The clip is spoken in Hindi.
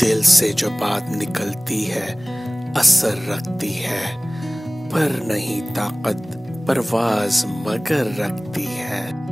दिल से जो बात निकलती है, असर रखती है। पर नहीं ताकत, परवाज मगर रखती है।